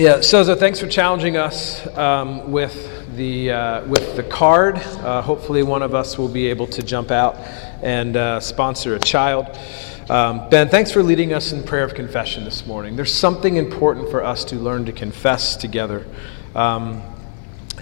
Yeah, Sozo, thanks for challenging us um, with the uh, with the card. Uh, hopefully, one of us will be able to jump out and uh, sponsor a child. Um, ben, thanks for leading us in prayer of confession this morning. There's something important for us to learn to confess together. Um,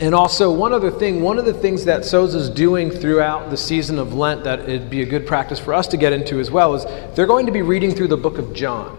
and also, one other thing, one of the things that Sozo's doing throughout the season of Lent that it'd be a good practice for us to get into as well is they're going to be reading through the book of John.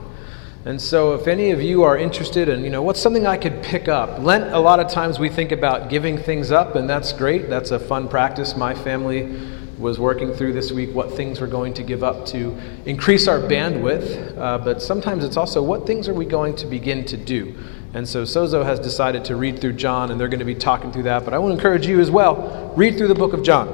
And so, if any of you are interested in, you know, what's something I could pick up? Lent, a lot of times we think about giving things up, and that's great. That's a fun practice. My family was working through this week what things we're going to give up to increase our bandwidth, uh, but sometimes it's also what things are we going to begin to do. And so Sozo has decided to read through John, and they're going to be talking through that. But I want to encourage you as well read through the book of John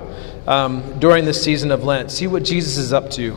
um, during this season of Lent. See what Jesus is up to.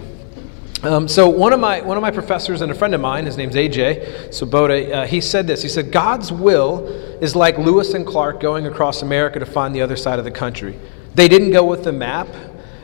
Um, so one of my one of my professors and a friend of mine, his name's AJ Swoboda, uh, he said this. He said God's will is like Lewis and Clark going across America to find the other side of the country. They didn't go with the map.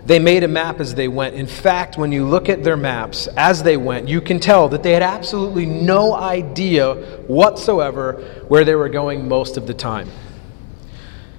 They made a map as they went. In fact, when you look at their maps as they went, you can tell that they had absolutely no idea whatsoever where they were going most of the time.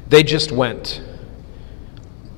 They just went.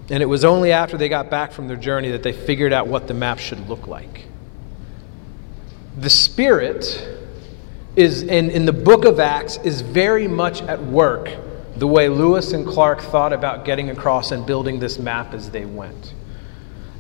And it was only after they got back from their journey that they figured out what the map should look like. The Spirit is in, in the book of Acts is very much at work the way Lewis and Clark thought about getting across and building this map as they went.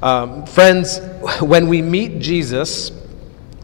Um, friends, when we meet Jesus,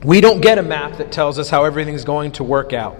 we don't get a map that tells us how everything's going to work out.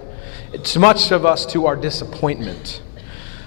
It's much of us to our disappointment.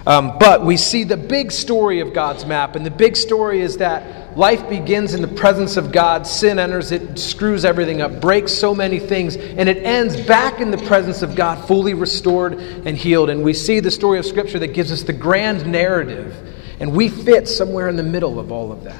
Um, but we see the big story of God's map, and the big story is that life begins in the presence of God, sin enters it, screws everything up, breaks so many things, and it ends back in the presence of God, fully restored and healed. And we see the story of Scripture that gives us the grand narrative, and we fit somewhere in the middle of all of that.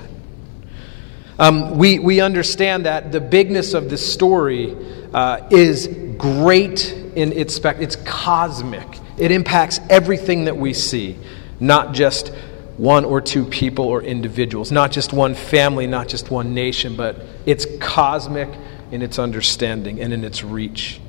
Um, we, we understand that the bigness of this story uh, is great in its spec, it's cosmic. It impacts everything that we see, not just one or two people or individuals, not just one family, not just one nation, but it's cosmic in its understanding and in its reach.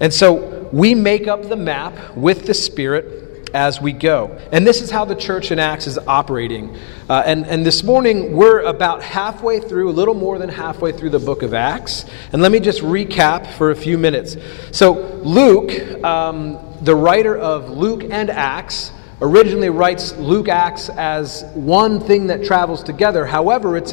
And so we make up the map with the Spirit as we go. And this is how the church in Acts is operating. Uh, and, and this morning, we're about halfway through, a little more than halfway through the book of Acts. And let me just recap for a few minutes. So, Luke, um, the writer of Luke and Acts originally writes Luke Acts as one thing that travels together. However, it's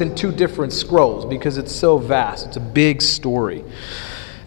in two different scrolls because it's so vast. It's a big story.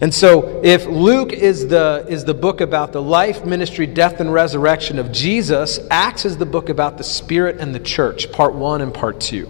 And so, if Luke is the, is the book about the life, ministry, death, and resurrection of Jesus, Acts is the book about the Spirit and the church, part one and part two.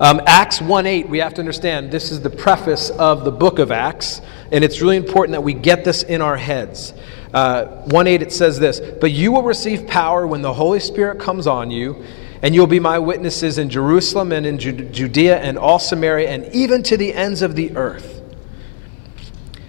Um, Acts 1 8, we have to understand this is the preface of the book of Acts, and it's really important that we get this in our heads. Uh, 1 8, it says this But you will receive power when the Holy Spirit comes on you, and you'll be my witnesses in Jerusalem and in Judea and all Samaria and even to the ends of the earth.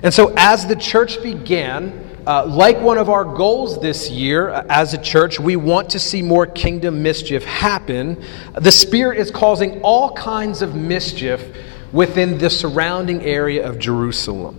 And so, as the church began, uh, like one of our goals this year uh, as a church, we want to see more kingdom mischief happen. The Spirit is causing all kinds of mischief within the surrounding area of Jerusalem.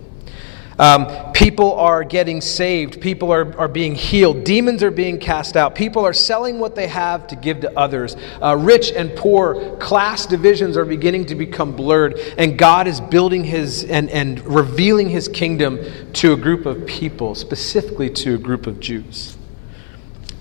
Um, people are getting saved. People are, are being healed. Demons are being cast out. People are selling what they have to give to others. Uh, rich and poor class divisions are beginning to become blurred. And God is building his and, and revealing his kingdom to a group of people, specifically to a group of Jews.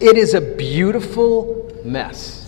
It is a beautiful mess.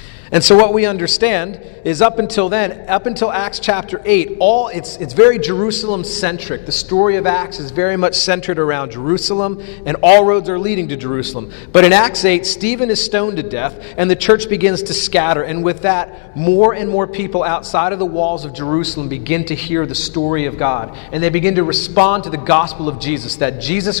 And so what we understand is up until then, up until Acts chapter 8, all it's it's very Jerusalem centric. The story of Acts is very much centered around Jerusalem, and all roads are leading to Jerusalem. But in Acts 8, Stephen is stoned to death, and the church begins to scatter. And with that, more and more people outside of the walls of Jerusalem begin to hear the story of God. And they begin to respond to the gospel of Jesus, that Jesus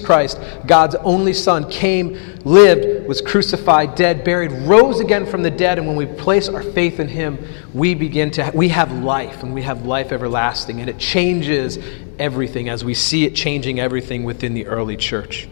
Christ, God's only Son, came, lived, was crucified, dead, buried, rose again from the dead, and when we place our faith in him, we begin to we have life and we have life everlasting and it changes everything as we see it changing everything within the early church.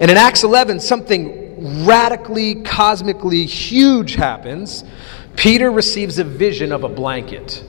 And in Acts 11 something radically cosmically huge happens. Peter receives a vision of a blanket.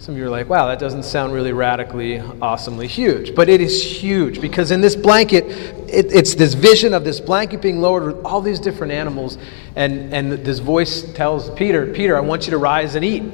Some of you are like, wow, that doesn't sound really radically, awesomely huge. But it is huge because in this blanket, it, it's this vision of this blanket being lowered with all these different animals. And, and this voice tells Peter, Peter, I want you to rise and eat.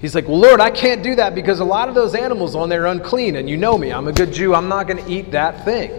He's like, Well, Lord, I can't do that because a lot of those animals on there are unclean. And you know me, I'm a good Jew. I'm not going to eat that thing.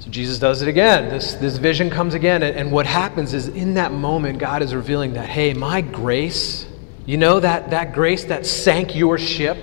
So Jesus does it again. This, this vision comes again. And, and what happens is in that moment, God is revealing that, hey, my grace you know that, that grace that sank your ship?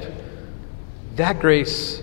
That grace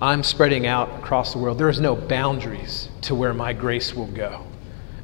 I'm spreading out across the world. There is no boundaries to where my grace will go.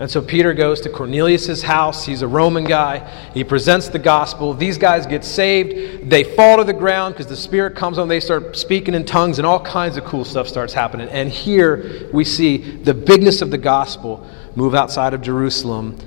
And so Peter goes to Cornelius' house. He's a Roman guy. He presents the gospel. These guys get saved. They fall to the ground because the Spirit comes on. They start speaking in tongues, and all kinds of cool stuff starts happening. And here we see the bigness of the gospel move outside of Jerusalem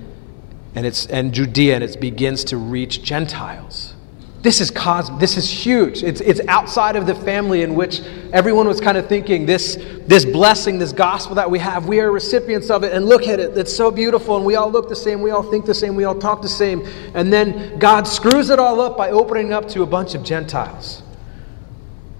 and, it's, and Judea, and it begins to reach Gentiles. This is cos- this is huge. It's, it's outside of the family in which everyone was kind of thinking this, this blessing, this gospel that we have, we are recipients of it, and look at it. It's so beautiful, and we all look the same, we all think the same, we all talk the same. And then God screws it all up by opening up to a bunch of Gentiles.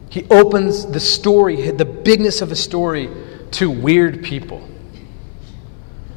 He opens the story, the bigness of the story, to weird people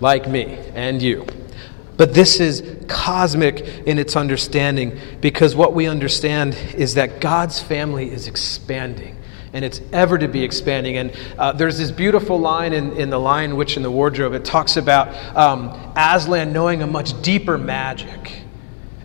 like me and you. But this is cosmic in its understanding because what we understand is that God's family is expanding and it's ever to be expanding. And uh, there's this beautiful line in, in The Lion, Witch, and the Wardrobe. It talks about um, Aslan knowing a much deeper magic.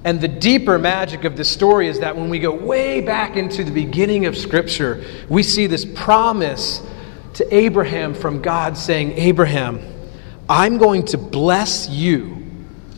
And the deeper magic of this story is that when we go way back into the beginning of Scripture, we see this promise to Abraham from God saying, Abraham, I'm going to bless you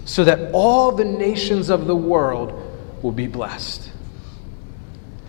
so that all the nations of the world will be blessed.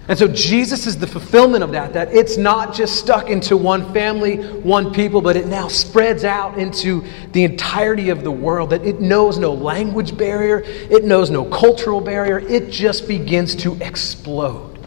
And so Jesus is the fulfillment of that, that it's not just stuck into one family, one people, but it now spreads out into the entirety of the world, that it knows no language barrier, it knows no cultural barrier, it just begins to explode.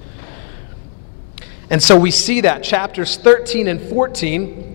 And so we see that chapters 13 and 14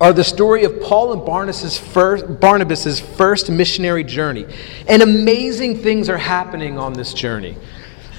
are the story of Paul and Barnabas's first, Barnabas's first missionary journey. And amazing things are happening on this journey.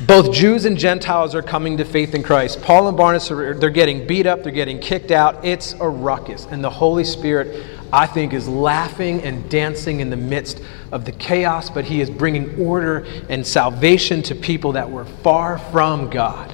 Both Jews and Gentiles are coming to faith in Christ. Paul and Barnabas are they're getting beat up, they're getting kicked out. It's a ruckus. And the Holy Spirit, I think, is laughing and dancing in the midst of the chaos, but he is bringing order and salvation to people that were far from God.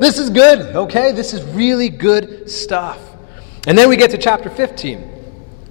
This is good, okay? This is really good stuff. And then we get to chapter 15.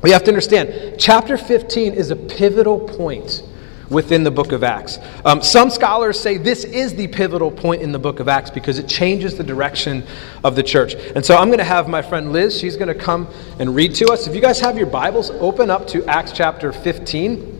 We have to understand, chapter 15 is a pivotal point within the book of Acts. Um, some scholars say this is the pivotal point in the book of Acts because it changes the direction of the church. And so I'm going to have my friend Liz, she's going to come and read to us. If you guys have your Bibles, open up to Acts chapter 15.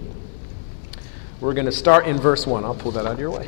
We're going to start in verse 1. I'll pull that out of your way.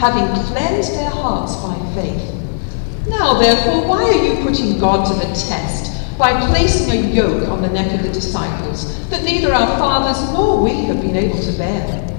having cleansed their hearts by faith. Now, therefore, why are you putting God to the test by placing a yoke on the neck of the disciples that neither our fathers nor we have been able to bear?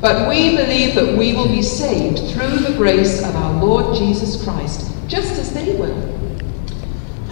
But we believe that we will be saved through the grace of our Lord Jesus Christ, just as they will.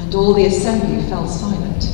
And all the assembly fell silent.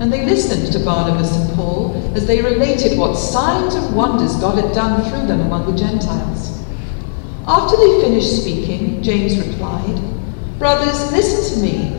And they listened to Barnabas and Paul as they related what signs and wonders God had done through them among the Gentiles. After they finished speaking, James replied, Brothers, listen to me.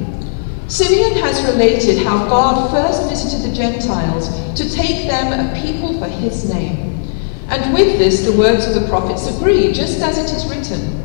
Simeon has related how God first visited the Gentiles to take them a people for his name. And with this, the words of the prophets agree, just as it is written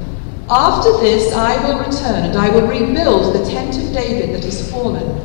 After this, I will return, and I will rebuild the tent of David that has fallen.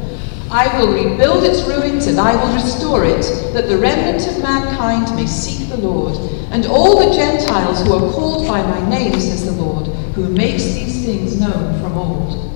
I will rebuild its ruins, and I will restore it, that the remnant of mankind may seek the Lord, and all the Gentiles who are called by my name, says the Lord, who makes these things known from old.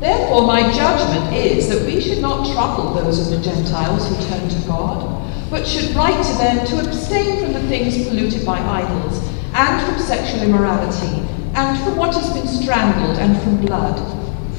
Therefore, my judgment is that we should not trouble those of the Gentiles who turn to God, but should write to them to abstain from the things polluted by idols, and from sexual immorality, and from what has been strangled, and from blood.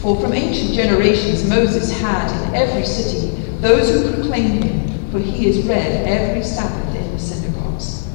For from ancient generations Moses had in every city those who proclaim him, for he is read every Sabbath in the synagogues.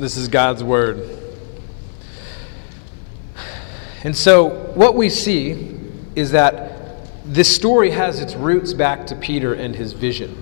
This is God's word. And so, what we see is that this story has its roots back to Peter and his vision.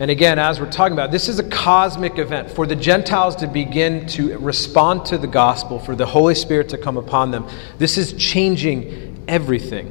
And again, as we're talking about, this is a cosmic event for the Gentiles to begin to respond to the gospel, for the Holy Spirit to come upon them. This is changing everything.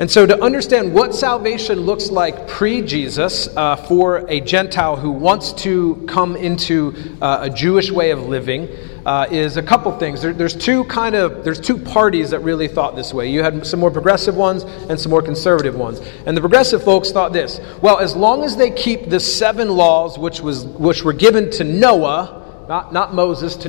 And so, to understand what salvation looks like pre Jesus uh, for a Gentile who wants to come into uh, a Jewish way of living, uh, is a couple things. There, there's two kind of there's two parties that really thought this way. You had some more progressive ones and some more conservative ones. And the progressive folks thought this: well, as long as they keep the seven laws which was which were given to Noah. Not, not Moses to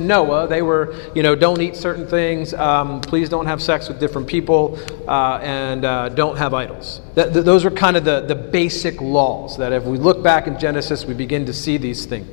Noah. They were, you know, don't eat certain things, um, please don't have sex with different people, uh, and uh, don't have idols. That, th- those are kind of the, the basic laws that if we look back in Genesis, we begin to see these things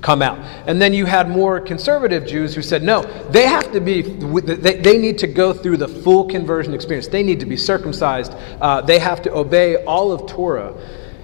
come out. And then you had more conservative Jews who said, no, they have to be, they, they need to go through the full conversion experience. They need to be circumcised. Uh, they have to obey all of Torah.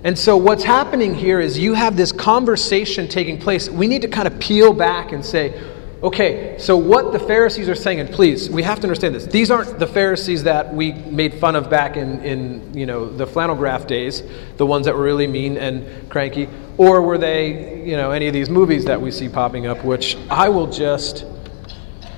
And so, what's happening here is you have this conversation taking place. We need to kind of peel back and say, Okay, so what the Pharisees are saying, and please, we have to understand this. These aren't the Pharisees that we made fun of back in, in you know, the flannel graph days, the ones that were really mean and cranky, or were they, you know, any of these movies that we see popping up, which I will just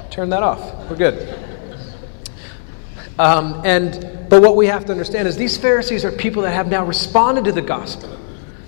turn that off. We're good. Um, and, but what we have to understand is these Pharisees are people that have now responded to the gospel.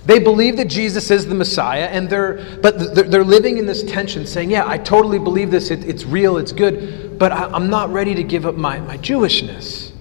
They believe that Jesus is the Messiah, and they're, but they're, living in this tension, saying, Yeah, I totally believe this, it, it's real, it's good, but I, am not ready to give up my, my Jewishness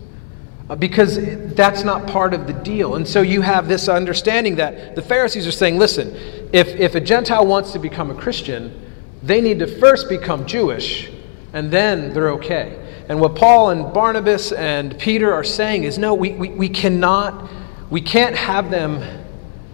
uh, because that's not part of the deal. And so you have this understanding that the Pharisees are saying, Listen, if, if a Gentile wants to become a Christian, they need to first become Jewish, and then they're okay. And what Paul and Barnabas and Peter are saying is, No, we, we, we cannot, we can't have them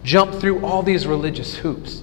jump through all these religious hoops.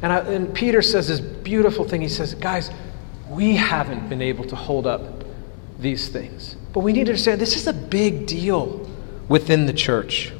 And, I, and Peter says this beautiful thing. He says, Guys, we haven't been able to hold up these things. But we need to understand this is a big deal within the church.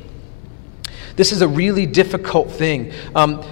This is a really difficult thing. Um,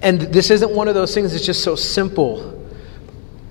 and this isn't one of those things that's just so simple.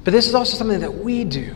But this is also something that we do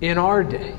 in our day.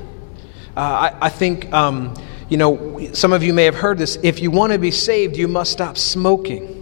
Uh, I, I, think um, you know, some of you may have heard this. If you want to be saved, you must stop smoking.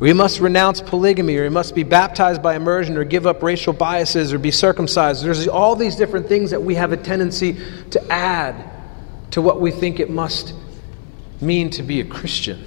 You must renounce polygamy, or you must be baptized by immersion, or give up racial biases, or be circumcised. There's all these different things that we have a tendency to add to what we think it must mean to be a Christian.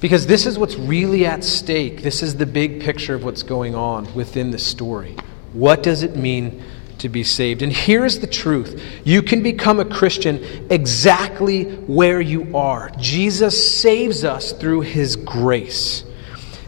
Because this is what's really at stake. This is the big picture of what's going on within the story. What does it mean to be saved. And here's the truth you can become a Christian exactly where you are. Jesus saves us through his grace.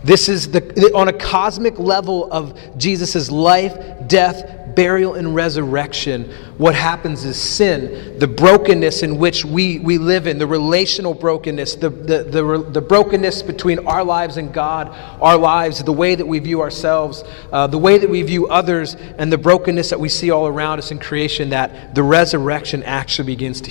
This is the, on a cosmic level of Jesus' life, death, burial, and resurrection. What happens is sin, the brokenness in which we, we live in, the relational brokenness, the, the, the, the brokenness between our lives and God, our lives, the way that we view ourselves, uh, the way that we view others, and the brokenness that we see all around us in creation, that the resurrection actually begins to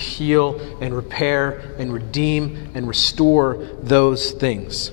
heal and repair and redeem and restore those things.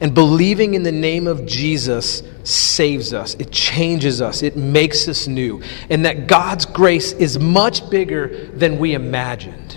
And believing in the name of Jesus saves us, it changes us, it makes us new. And that God's grace is much bigger than we imagined.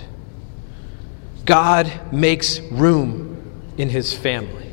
God makes room in his family.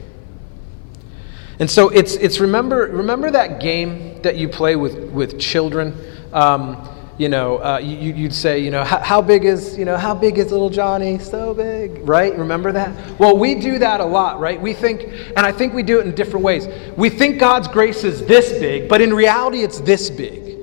And so it's, it's remember, remember that game that you play with, with children? Um, you know, uh, you, would say, you know, how, how, big is, you know, how big is little Johnny? So big, right? Remember that? Well, we do that a lot, right? We think, and I think we do it in different ways. We think God's grace is this big, but in reality, it's this big.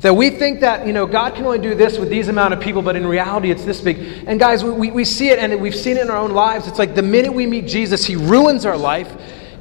That we think that, you know, God can only do this with these amount of people, but in reality, it's this big. And guys, we, we see it, and we've seen it in our own lives. It's like the minute we meet Jesus, he ruins our life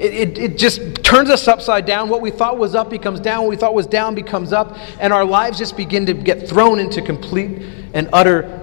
it, it, it, just turns us upside down. What we thought was up becomes down. What we thought was down becomes up. And our lives just begin to get thrown into complete and utter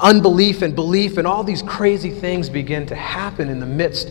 unbelief and belief. And all these crazy things begin to happen in the midst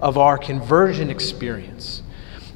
of our conversion experience.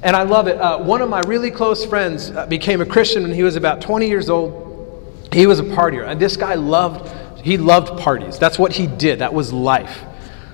And I love it. Uh, one of my really close friends uh, became a Christian when he was about 20 years old. He was a partier. And this guy loved, he loved parties. That's what he did. That was life.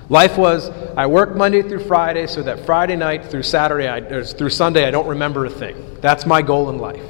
Life was I work Monday through Friday so that Friday night through Saturday, I, or through Sunday, I don't remember a thing. That's my goal in life.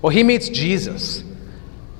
Well, he meets Jesus.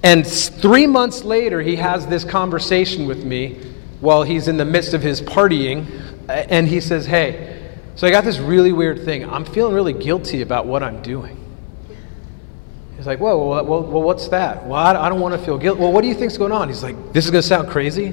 And three months later, he has this conversation with me while he's in the midst of his partying. And he says, Hey, so I got this really weird thing. I'm feeling really guilty about what I'm doing. He's like, Whoa, well, well, well what's that? Well, I don't want to feel guilty. Well, what do you think's going on? He's like, This is going to sound crazy.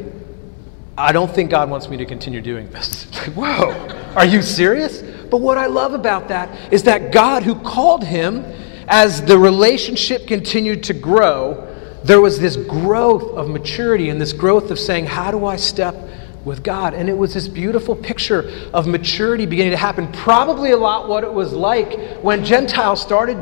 I don't think God wants me to continue doing this. Whoa, are you serious? But what I love about that is that God, who called him, as the relationship continued to grow, there was this growth of maturity and this growth of saying, How do I step with God? And it was this beautiful picture of maturity beginning to happen. Probably a lot what it was like when Gentiles started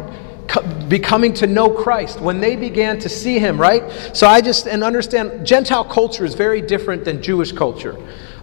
becoming to know Christ, when they began to see him, right? So I just, and understand, Gentile culture is very different than Jewish culture.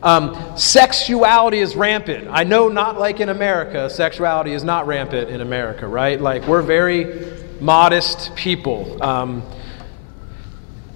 Um, sexuality is rampant. I know not like in America, sexuality is not rampant in America, right? Like we're very modest people. Um,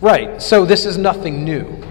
right, so this is nothing new.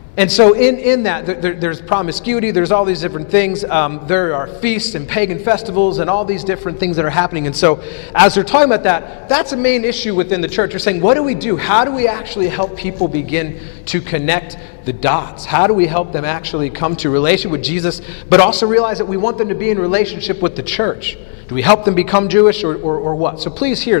And so, in, in that, there, there's promiscuity, there's all these different things. Um, there are feasts and pagan festivals and all these different things that are happening. And so, as they're talking about that, that's a main issue within the church. They're saying, what do we do? How do we actually help people begin to connect the dots? How do we help them actually come to relation with Jesus, but also realize that we want them to be in relationship with the church? Do we help them become Jewish or, or, or what? So, please hear,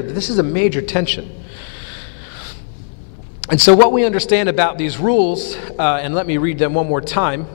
this is a major tension. And so, what we understand about these rules, uh, and let me read them one more time.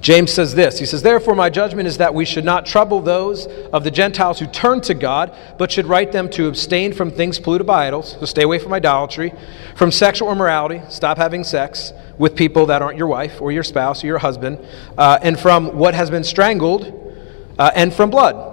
James says this He says, Therefore, my judgment is that we should not trouble those of the Gentiles who turn to God, but should write them to abstain from things polluted by idols, so stay away from idolatry, from sexual immorality, stop having sex with people that aren't your wife or your spouse or your husband, uh, and from what has been strangled, uh, and from blood.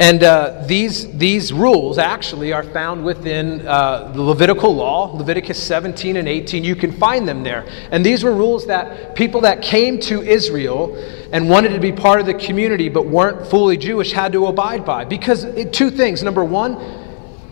And uh, these, these rules actually are found within uh, the Levitical law, Leviticus 17 and 18. You can find them there. And these were rules that people that came to Israel and wanted to be part of the community but weren't fully Jewish had to abide by. Because it, two things. Number one,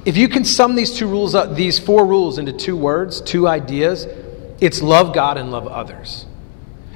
if you can sum these two rules up, these four rules into two words, two ideas, it's love God and love others.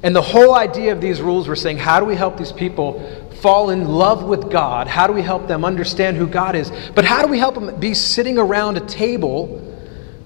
And the whole idea of these rules were saying, how do we help these people fall in love with God? How do we help them understand who God is? But how do we help them be sitting around a table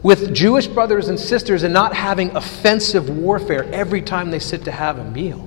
with Jewish brothers and sisters and not having offensive warfare every time they sit to have a meal?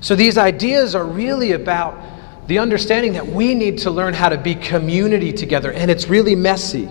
So these ideas are really about the understanding that we need to learn how to be community together, and it's really messy.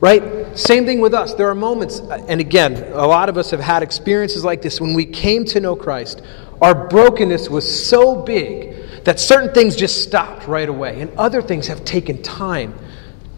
Right? Same thing with us. There are moments, and again, a lot of us have had experiences like this when we came to know Christ. Our brokenness was so big that certain things just stopped right away, and other things have taken time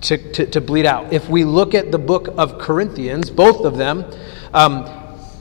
to, to, to bleed out. If we look at the book of Corinthians, both of them, um,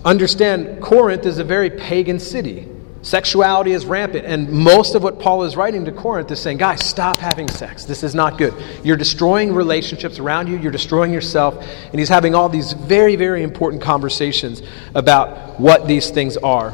understand Corinth is a very pagan city. Sexuality is rampant, and most of what Paul is writing to Corinth is saying, guys, stop having sex. This is not good. You're destroying relationships around you, you're destroying yourself. And he's having all these very, very important conversations about what these things are.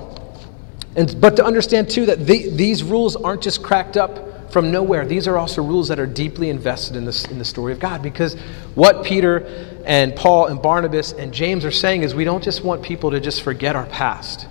And, but to understand, too, that the, these rules aren't just cracked up from nowhere. These are also rules that are deeply invested in, this, in the story of God. Because what Peter and Paul and Barnabas and James are saying is we don't just want people to just forget our past.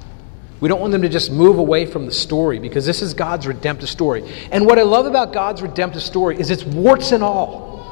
We don't want them to just move away from the story because this is God's redemptive story. And what I love about God's redemptive story is it's warts and all.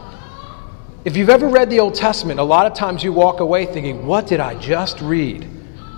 If you've ever read the Old Testament, a lot of times you walk away thinking, What did I just read?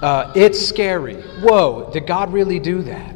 Uh, it's scary. Whoa, did God really do that?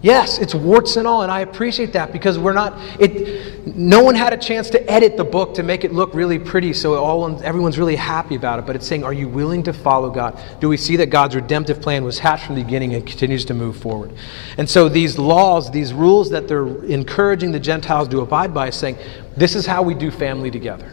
Yes, it's warts and all, and I appreciate that because we're not. It, no one had a chance to edit the book to make it look really pretty, so all everyone's really happy about it. But it's saying, are you willing to follow God? Do we see that God's redemptive plan was hatched from the beginning and continues to move forward? And so these laws, these rules that they're encouraging the Gentiles to abide by, is saying, this is how we do family together.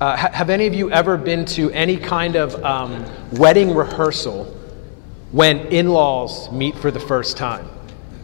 Uh, have any of you ever been to any kind of um, wedding rehearsal? When in laws meet for the first time.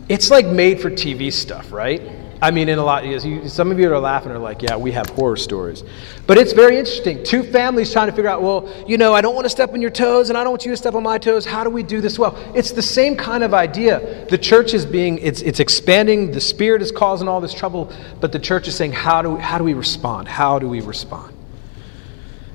It's like made for TV stuff, right? I mean, in a lot, you, some of you are laughing are like, yeah, we have horror stories. But it's very interesting. Two families trying to figure out, well, you know, I don't want to step on your toes and I don't want you to step on my toes. How do we do this well? It's the same kind of idea. The church is being, it's, it's expanding. The Spirit is causing all this trouble. But the church is saying, how do, how do we respond? How do we respond?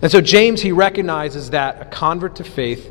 And so James, he recognizes that a convert to faith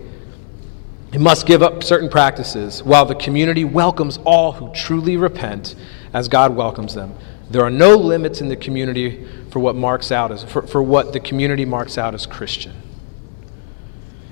it must give up certain practices while the community welcomes all who truly repent as God welcomes them. There are no limits in the community for what marks out as for, for what the community marks out as Christian.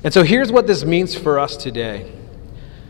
And so here's what this means for us today.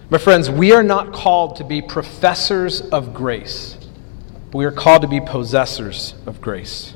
My friends, we are not called to be professors of grace. We are called to be possessors of grace.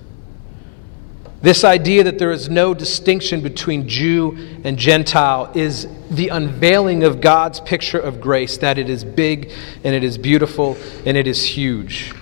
This idea that there is no distinction between Jew and Gentile is the unveiling of God's picture of grace, that it is big and it is beautiful and it is huge.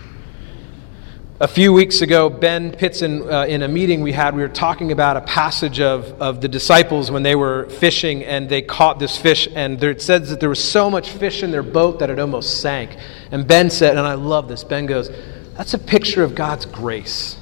A few weeks ago, Ben Pitson, uh, in a meeting we had, we were talking about a passage of, of the disciples when they were fishing and they caught this fish. And there, it says that there was so much fish in their boat that it almost sank. And Ben said, and I love this, Ben goes, That's a picture of God's grace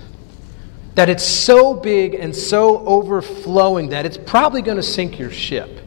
that it's so big and so overflowing that it's probably going to sink your ship.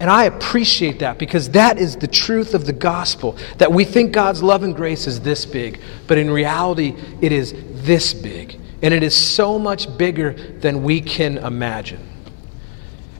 And I appreciate that because that is the truth of the gospel. That we think God's love and grace is this big, but in reality, it is this big. And it is so much bigger than we can imagine.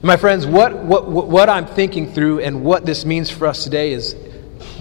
My friends, what, what, what I'm thinking through and what this means for us today is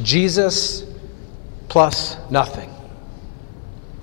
Jesus plus nothing.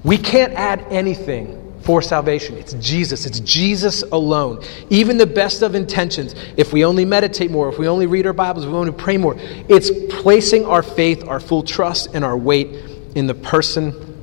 We can't add anything for salvation. It's Jesus. It's Jesus alone. Even the best of intentions, if we only meditate more, if we only read our Bibles, if we only pray more, it's placing our faith, our full trust, and our weight in the person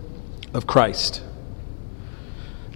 of Christ.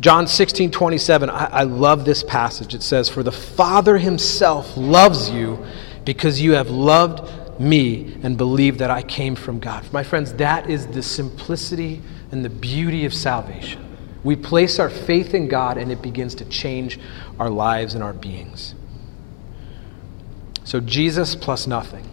John 16, 27, I, I love this passage. It says, For the Father himself loves you because you have loved me and believed that I came from God. My friends, that is the simplicity and the beauty of salvation. We place our faith in God and it begins to change our lives and our beings. So, Jesus plus nothing.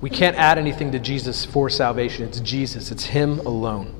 We can't add anything to Jesus for salvation. It's Jesus, it's Him alone.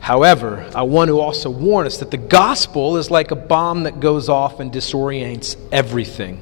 However, I want to also warn us that the gospel is like a bomb that goes off and disorients everything.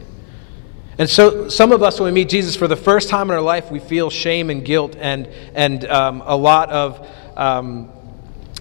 And so, some of us, when we meet Jesus for the first time in our life, we feel shame and guilt, and, and um, a lot of um,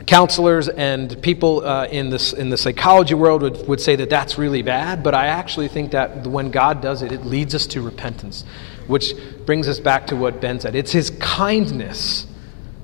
counselors and people uh, in, this, in the psychology world would, would say that that's really bad, but I actually think that when God does it, it leads us to repentance, which brings us back to what Ben said. It's His kindness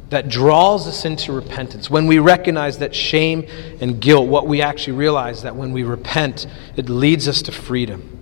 that draws us into repentance. When we recognize that shame and guilt, what we actually realize that when we repent, it leads us to freedom.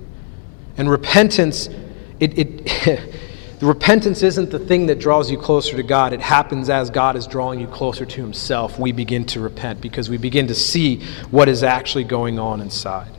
And repentance, it, it repentance isn't the thing that draws you closer to God. It happens as God is drawing you closer to Himself. We begin to repent because we begin to see what is actually going on inside.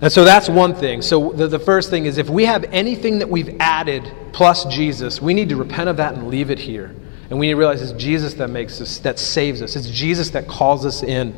And so that's one thing. So the, the first thing is if we have anything that we've added plus Jesus, we need to repent of that and leave it here. And we need to realize it's Jesus that makes us, that saves us. It's Jesus that calls us in.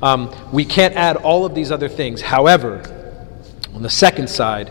Um, we can't add all of these other things. However, on the second side,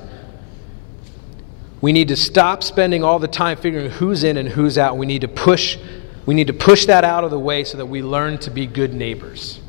we need to stop spending all the time figuring who's in and who's out. We need to push we need to push that out of the way so that we learn to be good neighbors.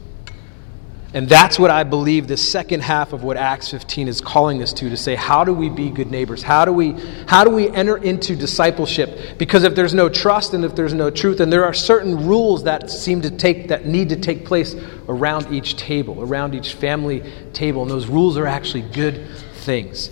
And that's what I believe the second half of what Acts 15 is calling us to to say how do we be good neighbors? How do we how do we enter into discipleship? Because if there's no trust and if there's no truth and there are certain rules that seem to take that need to take place around each table, around each family table, and those rules are actually good things.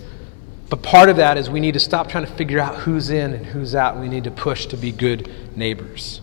But part of that is we need to stop trying to figure out who's in and who's out. We need to push to be good neighbors.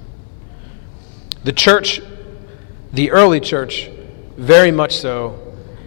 The church, the early church, very much so,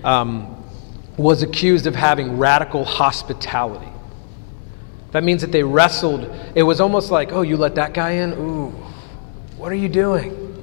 um, was accused of having radical hospitality. That means that they wrestled. It was almost like, oh, you let that guy in? Ooh, what are you doing?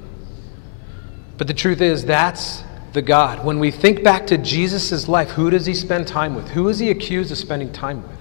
But the truth is, that's the God. When we think back to Jesus' life, who does he spend time with? Who is he accused of spending time with?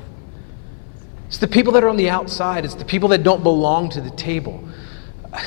It's the people that are on the outside, it's the people that don't belong to the table.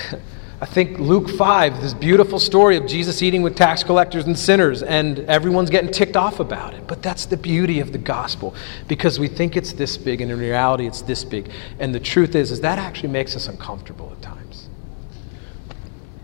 I think Luke 5, this beautiful story of Jesus eating with tax collectors and sinners, and everyone's getting ticked off about it. But that's the beauty of the gospel because we think it's this big, and in reality, it's this big. And the truth is, is that actually makes us uncomfortable at times.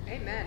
Amen.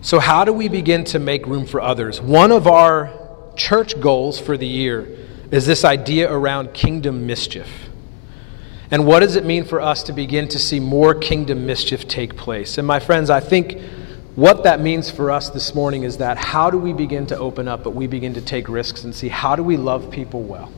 So, how do we begin to make room for others? One of our church goals for the year is this idea around kingdom mischief. And what does it mean for us to begin to see more kingdom mischief take place? And my friends, I think what that means for us this morning is that how do we begin to open up, but we begin to take risks and see how do we love people well?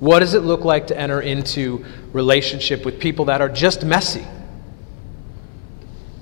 What does it look like to enter into relationship with people that are just messy?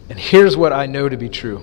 And here's what I know to be true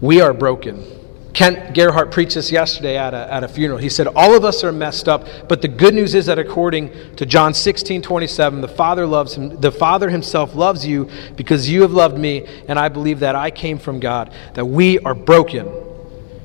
we are broken. Kent Gerhart preached this yesterday at a, at a funeral. He said, All of us are messed up, but the good news is that according to John 16, 27, the Father loves him, the Father himself loves you because you have loved me, and I believe that I came from God, that we are broken,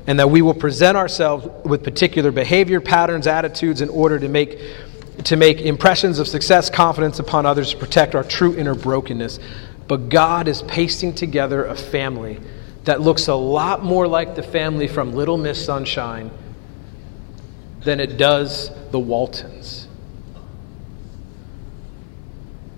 and that we will present ourselves with particular behavior, patterns, attitudes in order to make to make impressions of success, confidence upon others, to protect our true inner brokenness. But God is pasting together a family that looks a lot more like the family from Little Miss Sunshine than it does the Waltons.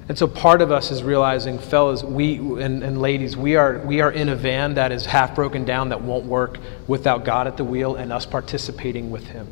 And so part of us is realizing, fellas, we and, and ladies, we are we are in a van that is half broken down that won't work without God at the wheel and us participating with Him.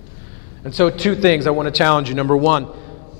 And so two things I want to challenge you. Number one,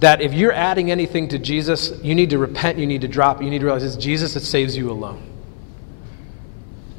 that if you're adding anything to Jesus, you need to repent, you need to drop, you need to realize it's Jesus that saves you alone.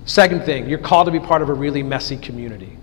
Second thing, you're called to be part of a really messy community.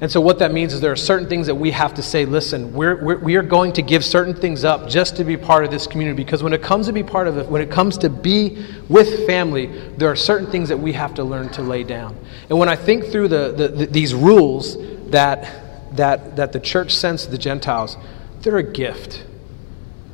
And so, what that means is there are certain things that we have to say listen, we're, we're, we are going to give certain things up just to be part of this community. Because when it comes to be part of it, when it comes to be with family, there are certain things that we have to learn to lay down. And when I think through the, the, the these rules that, that, that the church sends to the Gentiles, they're a gift.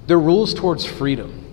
They're rules towards freedom,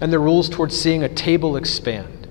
and they're rules towards seeing a table expand.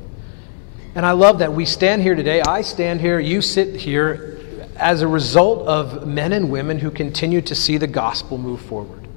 And I love that we stand here today. I stand here, you sit here as a result of men and women who continue to see the gospel move forward,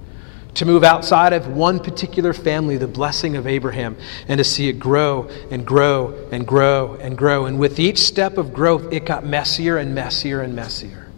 to move outside of one particular family, the blessing of Abraham, and to see it grow and grow and grow and grow. And with each step of growth, it got messier and messier and messier.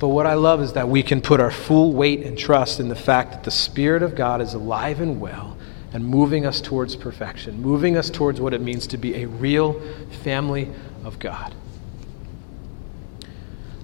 But what I love is that we can put our full weight and trust in the fact that the Spirit of God is alive and well and moving us towards perfection, moving us towards what it means to be a real family of God.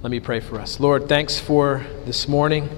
Let me pray for us. Lord, thanks for this morning.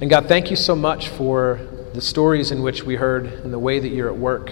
And God, thank you so much for the stories in which we heard and the way that you're at work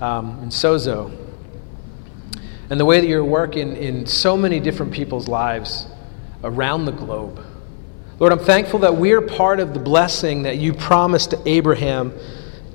um, in Sozo. And the way that you're at work in, in so many different people's lives around the globe. Lord, I'm thankful that we're part of the blessing that you promised to Abraham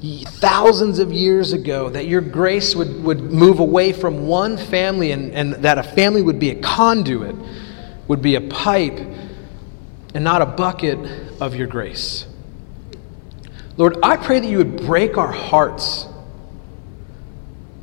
thousands of years ago that your grace would, would move away from one family and, and that a family would be a conduit, would be a pipe, and not a bucket of your grace. Lord, I pray that you would break our hearts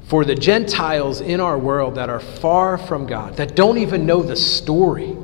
for the Gentiles in our world that are far from God, that don't even know the story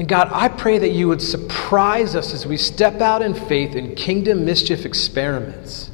and God, I pray that you would surprise us as we step out in faith in kingdom mischief experiments.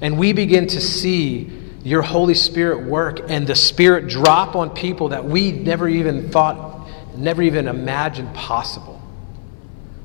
And we begin to see your Holy Spirit work and the Spirit drop on people that we never even thought, never even imagined possible.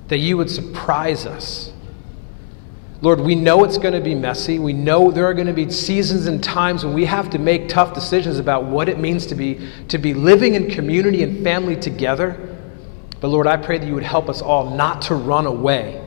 That you would surprise us. Lord, we know it's going to be messy. We know there are going to be seasons and times when we have to make tough decisions about what it means to be, to be living in community and family together. But Lord, I pray that you would help us all not to run away,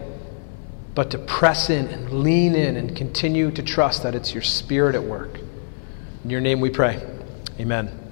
but to press in and lean in and continue to trust that it's your spirit at work. In your name we pray. Amen.